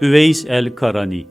Üveys el-Karani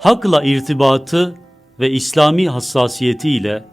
Hakla irtibatı ve İslami hassasiyetiyle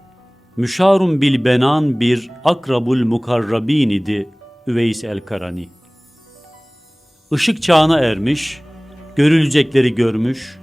müşarun bil benan bir akrabul mukarrabin idi Üveys el-Karani. Işık çağına ermiş, görülecekleri görmüş,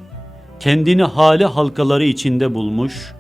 kendini hale halkaları içinde bulmuş,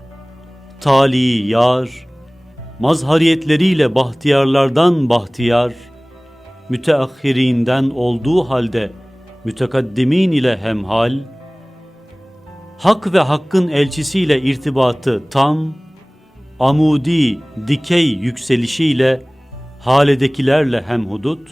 tali yar, mazhariyetleriyle bahtiyarlardan bahtiyar, müteahhirinden olduğu halde mütekaddimin ile hemhal, hak ve hakkın elçisiyle irtibatı tam, amudi, dikey yükselişiyle haledekilerle hemhudut,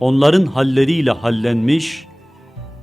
onların halleriyle hallenmiş,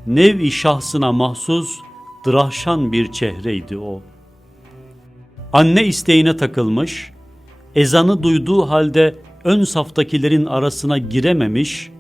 nev-i şahsına mahsus drahşan bir çehreydi o. Anne isteğine takılmış, ezanı duyduğu halde ön saftakilerin arasına girememiş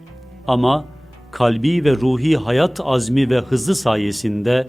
ama kalbi ve ruhi hayat azmi ve hızı sayesinde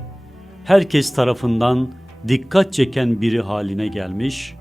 herkes tarafından dikkat çeken biri haline gelmiş,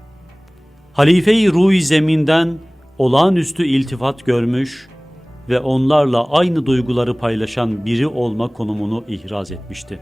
halife-i ruhi zeminden olağanüstü iltifat görmüş ve onlarla aynı duyguları paylaşan biri olma konumunu ihraz etmişti.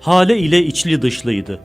Hale ile içli dışlıydı.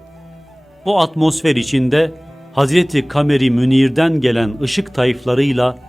O atmosfer içinde Hazreti Kameri Münir'den gelen ışık tayflarıyla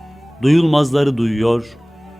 duyulmazları duyuyor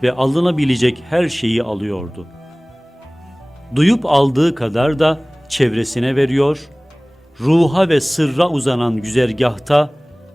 ve alınabilecek her şeyi alıyordu. Duyup aldığı kadar da çevresine veriyor, ruha ve sırra uzanan güzergahta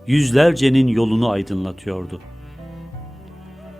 yüzlercenin yolunu aydınlatıyordu.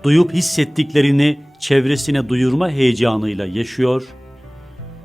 Duyup hissettiklerini çevresine duyurma heyecanıyla yaşıyor,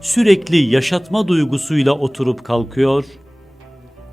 sürekli yaşatma duygusuyla oturup kalkıyor,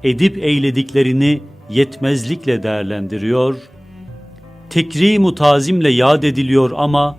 edip eylediklerini yetmezlikle değerlendiriyor, tekri mutazimle yad ediliyor ama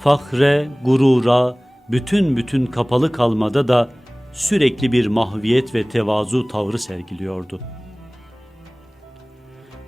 fahre, gurura, bütün bütün kapalı kalmada da sürekli bir mahviyet ve tevazu tavrı sergiliyordu.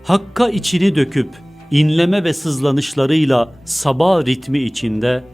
Hakka içini döküp inleme ve sızlanışlarıyla sabah ritmi içinde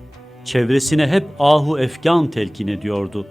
çevresine hep ahu efkan telkin ediyordu.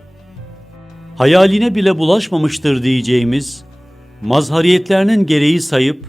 Hayaline bile bulaşmamıştır diyeceğimiz, mazhariyetlerinin gereği sayıp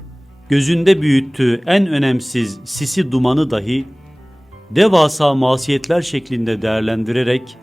gözünde büyüttüğü en önemsiz sisi dumanı dahi devasa masiyetler şeklinde değerlendirerek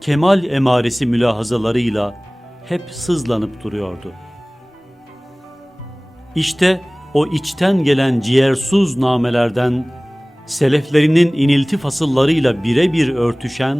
kemal emaresi mülahazalarıyla hep sızlanıp duruyordu. İşte o içten gelen ciğersuz namelerden seleflerinin inilti fasıllarıyla birebir örtüşen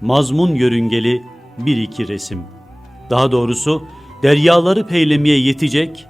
mazmun yörüngeli bir iki resim. Daha doğrusu deryaları peylemeye yetecek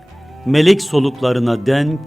melek soluklarına denk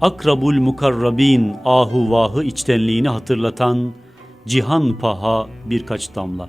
akrabul mukarrabin ahuvahı içtenliğini hatırlatan cihan paha birkaç damla.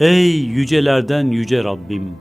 Ey yücelerden yüce Rabbim!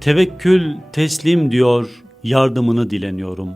Tevekkül teslim diyor, yardımını dileniyorum.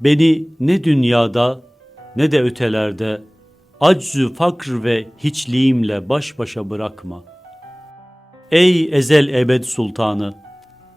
Beni ne dünyada ne de ötelerde aczü fakr ve hiçliğimle baş başa bırakma. Ey ezel ebed sultanı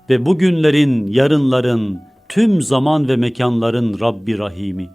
ve bugünlerin, yarınların, tüm zaman ve mekanların Rabbi Rahimi.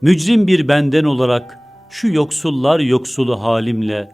Mücrim bir benden olarak şu yoksullar yoksulu halimle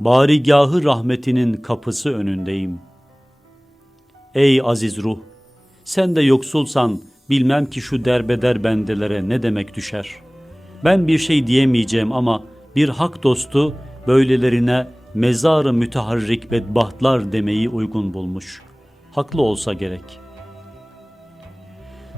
barigahı rahmetinin kapısı önündeyim. Ey aziz ruh, sen de yoksulsan bilmem ki şu derbeder bendelere ne demek düşer. Ben bir şey diyemeyeceğim ama bir hak dostu böylelerine mezarı müteharrik bedbahtlar demeyi uygun bulmuş. Haklı olsa gerek.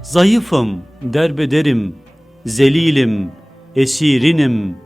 Zayıfım, derbederim, zelilim, esirinim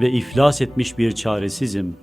ve iflas etmiş bir çaresizim.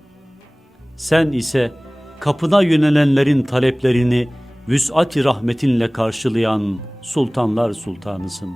Sen ise kapına yönelenlerin taleplerini vüs'at-i rahmetinle karşılayan sultanlar sultanısın.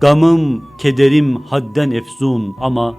Gamım, kederim hadden efzun ama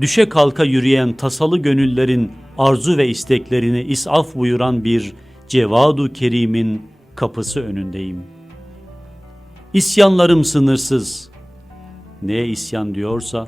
düşe kalka yürüyen tasalı gönüllerin arzu ve isteklerini isaf buyuran bir Cevadu Kerim'in kapısı önündeyim. İsyanlarım sınırsız. Neye isyan diyorsa,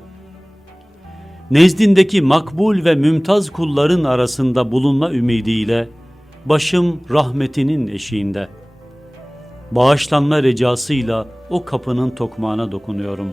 nezdindeki makbul ve mümtaz kulların arasında bulunma ümidiyle başım rahmetinin eşiğinde. Bağışlanma recasıyla o kapının tokmağına dokunuyorum.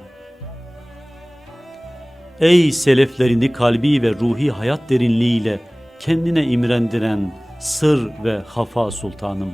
Ey seleflerini kalbi ve ruhi hayat derinliğiyle kendine imrendiren sır ve hafa sultanım.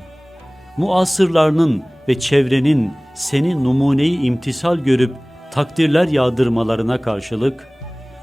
muasırlarının ve çevrenin seni numuneyi imtisal görüp takdirler yağdırmalarına karşılık,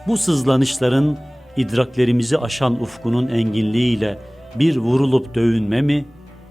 bu sızlanışların idraklerimizi aşan ufkunun enginliğiyle bir vurulup dövünme mi,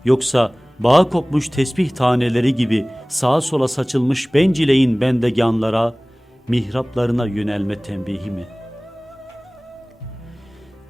yoksa bağ kopmuş tesbih taneleri gibi sağa sola saçılmış bencileyin bendeganlara, mihraplarına yönelme tembihi mi?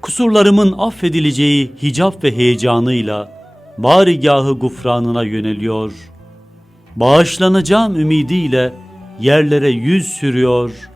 Kusurlarımın affedileceği hicap ve heyecanıyla barigahı gufranına yöneliyor. Bağışlanacağım ümidiyle yerlere yüz sürüyor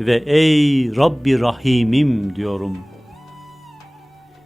ve ey Rabbi Rahimim diyorum.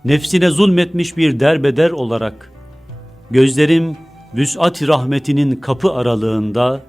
Nefsine zulmetmiş bir derbeder olarak gözlerim vüs'at rahmetinin kapı aralığında,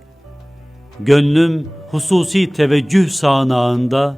gönlüm hususi teveccüh sağanağında,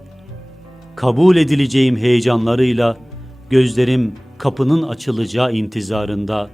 kabul edileceğim heyecanlarıyla gözlerim kapının açılacağı intizarında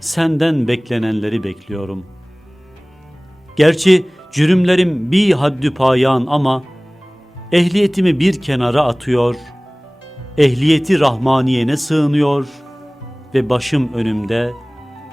senden beklenenleri bekliyorum. Gerçi cürümlerim bir haddü payan ama ehliyetimi bir kenara atıyor, ehliyeti rahmaniyene sığınıyor ve başım önümde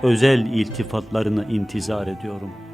özel iltifatlarını intizar ediyorum.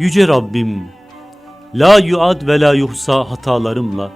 Yüce Rabbim, la yuad ve la yuhsa hatalarımla,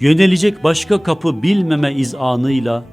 yönelecek başka kapı bilmeme izanıyla,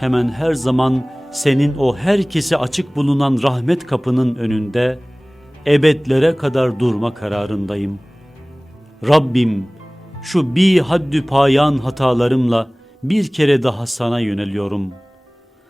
hemen her zaman senin o herkese açık bulunan rahmet kapının önünde, ebedlere kadar durma kararındayım. Rabbim, şu bir haddü payan hatalarımla bir kere daha sana yöneliyorum.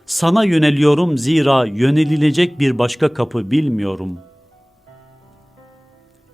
Sana yöneliyorum zira yönelilecek bir başka kapı bilmiyorum.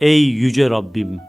Ey yüce Rabbim!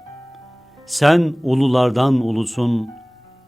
Sen ululardan ulusun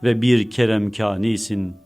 ve bir keremkanisin.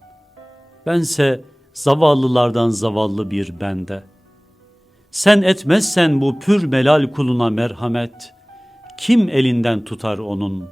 Bense zavallılardan zavallı bir bende. Sen etmezsen bu pür melal kuluna merhamet, kim elinden tutar onun?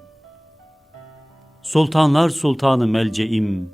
Sultanlar sultanı melceim,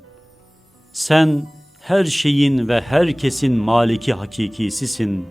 sen her şeyin ve herkesin maliki hakikisisin.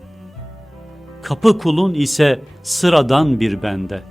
Kapı kulun ise sıradan bir bende.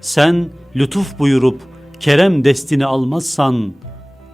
Sen lütuf buyurup kerem destini almazsan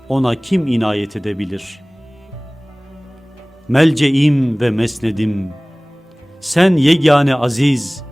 ona kim inayet edebilir? Melceim ve mesnedim, sen yegane aziz,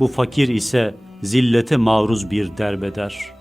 bu fakir ise zillete maruz bir derbeder.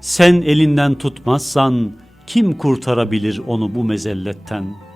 Sen elinden tutmazsan kim kurtarabilir onu bu mezelletten?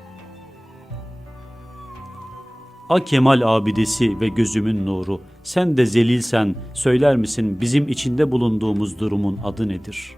A Kemal abidesi ve gözümün nuru, sen de zelilsen söyler misin bizim içinde bulunduğumuz durumun adı nedir?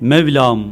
Mevlam,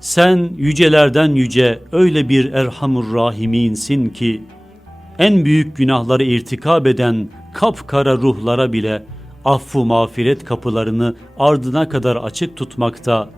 sen yücelerden yüce öyle bir Erhamur Rahiminsin ki, en büyük günahları irtikab eden kapkara ruhlara bile affu mağfiret kapılarını ardına kadar açık tutmakta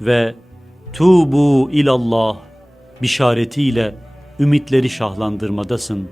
ve tubu ilallah bişaretiyle ümitleri şahlandırmadasın.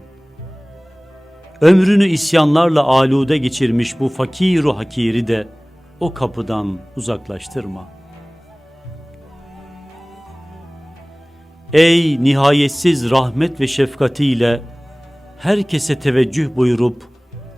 Ömrünü isyanlarla alude geçirmiş bu fakiru hakiri de o kapıdan uzaklaştırma. Ey nihayetsiz rahmet ve şefkatiyle herkese teveccüh buyurup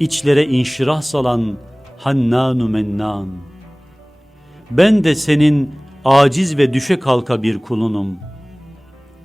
içlere inşirah salan Hannanu Mennan. Ben de senin aciz ve düşe kalka bir kulunum.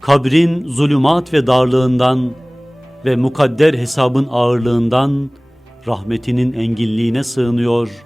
Kabrin zulümat ve darlığından ve mukadder hesabın ağırlığından rahmetinin enginliğine sığınıyor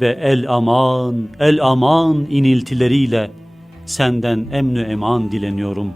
ve el aman, el aman iniltileriyle senden emnü eman dileniyorum.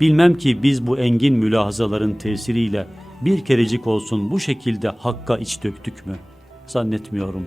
Bilmem ki biz bu engin mülahazaların tesiriyle bir kerecik olsun bu şekilde hakka iç döktük mü? Zannetmiyorum.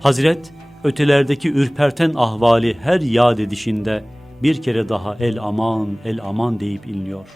Hazret, ötelerdeki ürperten ahvali her yad edişinde bir kere daha el aman, el aman deyip inliyor.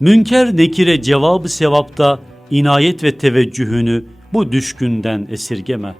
Münker nekire cevabı sevapta inayet ve teveccühünü bu düşkünden esirgeme.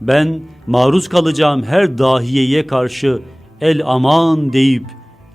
Ben maruz kalacağım her dahiyeye karşı el aman deyip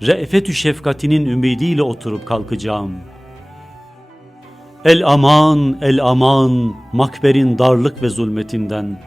re'fetü şefkatinin ümidiyle oturup kalkacağım. El aman, el aman, makberin darlık ve zulmetinden.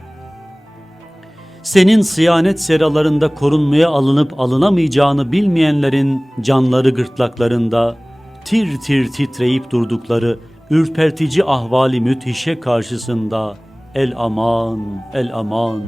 Senin sıyanet seralarında korunmaya alınıp alınamayacağını bilmeyenlerin canları gırtlaklarında tir tir titreyip durdukları ürpertici ahvali müthişe karşısında el aman, el aman.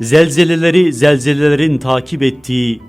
Zelzeleleri zelzelelerin takip ettiği,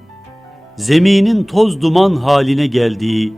zeminin toz duman haline geldiği,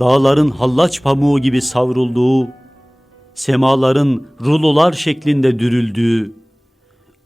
dağların hallaç pamuğu gibi savrulduğu, semaların rulolar şeklinde dürüldüğü,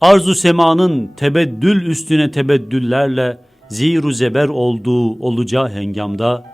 arzu semanın tebeddül üstüne tebeddüllerle ziru zeber olduğu olacağı hengamda,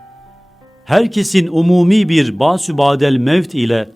herkesin umumi bir basübadel mevt ile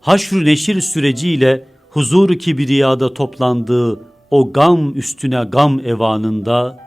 haşr neşir süreciyle huzur-u kibriyada toplandığı o gam üstüne gam evanında,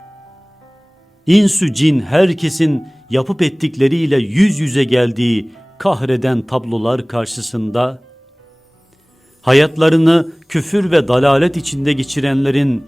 insü cin herkesin yapıp ettikleriyle yüz yüze geldiği kahreden tablolar karşısında, hayatlarını küfür ve dalalet içinde geçirenlerin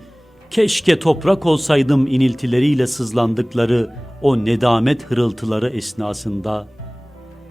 keşke toprak olsaydım iniltileriyle sızlandıkları o nedamet hırıltıları esnasında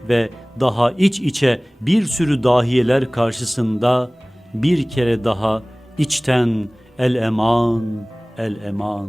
ve daha iç içe bir sürü dahiyeler karşısında bir kere daha içten el eman, el eman.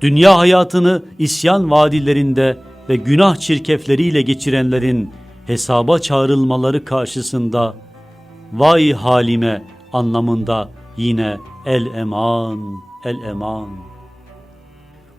Dünya hayatını isyan vadilerinde ve günah çirkefleriyle geçirenlerin hesaba çağrılmaları karşısında vay halime anlamında yine el eman, el eman.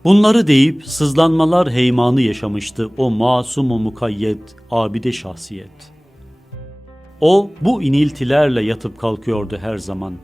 Bunları deyip sızlanmalar heymanı yaşamıştı o masum mukayyet abide şahsiyet. O bu iniltilerle yatıp kalkıyordu her zaman.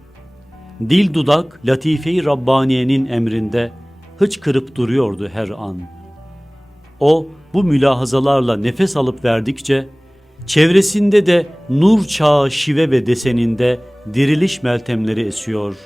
Dil dudak latife-i Rabbaniye'nin emrinde hıçkırıp duruyordu her an. O bu mülahazalarla nefes alıp verdikçe çevresinde de nur çağı şive ve deseninde diriliş meltemleri esiyor.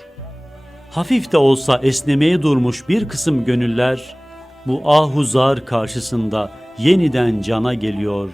Hafif de olsa esnemeye durmuş bir kısım gönüller bu ahuzar karşısında yeniden cana geliyor.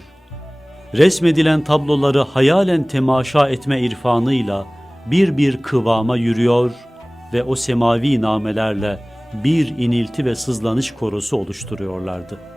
Resmedilen tabloları hayalen temaşa etme irfanıyla bir bir kıvama yürüyor ve o semavi namelerle bir inilti ve sızlanış korosu oluşturuyorlardı.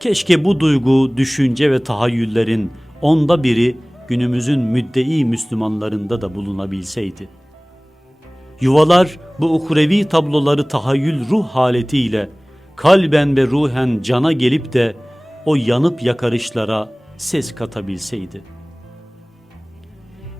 Keşke bu duygu, düşünce ve tahayyüllerin onda biri günümüzün müddei Müslümanlarında da bulunabilseydi. Yuvalar bu ukrevi tabloları tahayyül ruh haletiyle kalben ve ruhen cana gelip de o yanıp yakarışlara ses katabilseydi.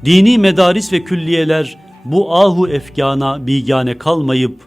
Dini medaris ve külliyeler bu ahu efkana bigane kalmayıp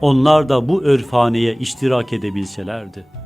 onlar da bu örfaneye iştirak edebilselerdi.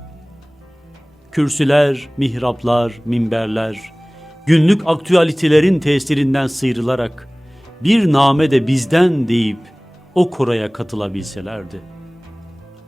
Kürsüler, mihraplar, minberler, günlük aktüalitelerin tesirinden sıyrılarak bir name de bizden deyip o koraya katılabilselerdi.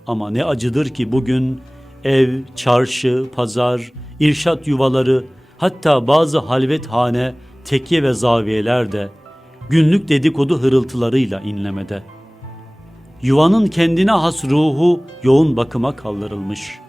Ama ne acıdır ki bugün ev, çarşı, pazar, irşat yuvaları, hatta bazı halvethane, tekke ve zaviyeler de günlük dedikodu hırıltılarıyla inlemede. Yuvanın kendine has ruhu yoğun bakıma kaldırılmış.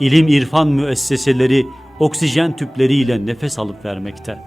İlim irfan müesseseleri oksijen tüpleriyle nefes alıp vermekte.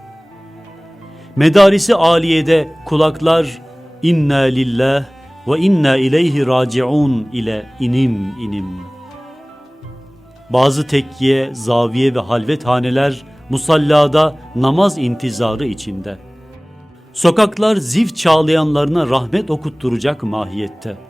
Medarisi aliyede kulaklar inna lillah ve inna ileyhi raciun ile inim inim. Bazı tekkiye, zaviye ve halvethaneler musallada namaz intizarı içinde. Sokaklar zift çağlayanlarına rahmet okutturacak mahiyette.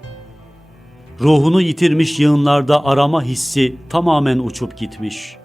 Ruhunu yitirmiş yığınlarda arama hissi tamamen uçup gitmiş.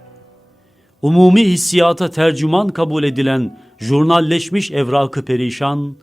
Umumi hissiyata tercüman kabul edilen jurnalleşmiş evrakı perişan,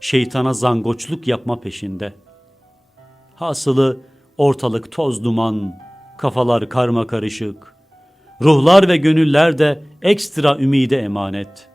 şeytana zangoçluk yapma peşinde. Hasılı ortalık toz duman, kafalar karma karışık, ruhlar ve gönüller de ekstra ümide emanet.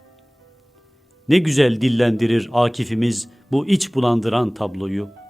Ne güzel dillendirir Akifimiz bu iç bulandıran tabloyu.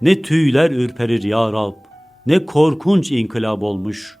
Ne tüyler ürperir ya Rab, ne korkunç inkılap olmuş.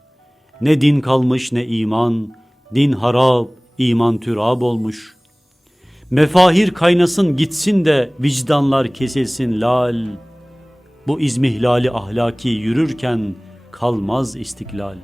Ne din kalmış ne iman, din harap, iman türab olmuş. Mefahir kaynasın gitsin de vicdanlar kesilsin lal. Bu izmihlali ahlaki yürürken kalmaz istiklal.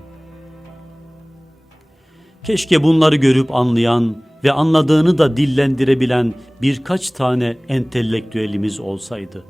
Keşke bunları görüp anlayan ve anladığını da dillendirebilen birkaç tane entelektüelimiz olsaydı.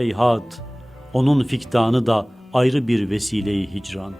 Heyhat, onun fikdanı da ayrı bir vesileyi hicran.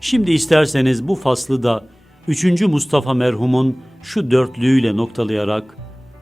Şimdi isterseniz bu faslı da 3. Mustafa merhumun şu dörtlüğüyle noktalayarak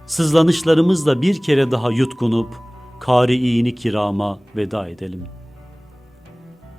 sızlanışlarımızla bir kere daha yutkunup kariini kirama veda edelim.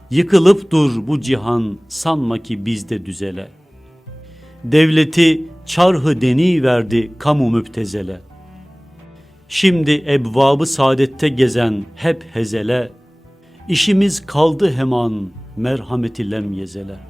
Yıkılıp dur bu cihan sanma ki bizde düzele. Devleti çarhı deni verdi kamu müptezele. Şimdi ebvabı saadette gezen hep hezele. İşimiz kaldı hemen merhameti lem yezele.